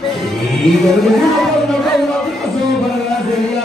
Y terminamos con el aplauso para la serie.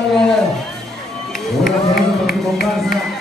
Un aplauso para tu comparsa.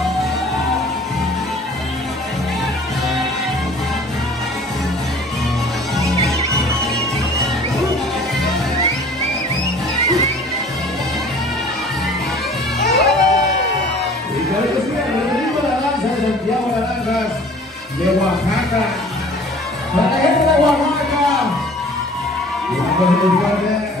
Y vamos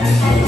Thank you.